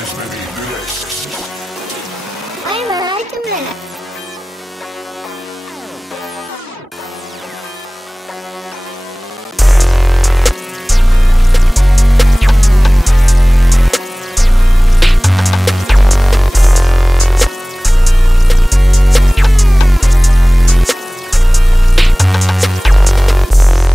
Kesmemi yleisesti. Aivan aika mennä.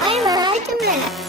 Aivan aika mennä.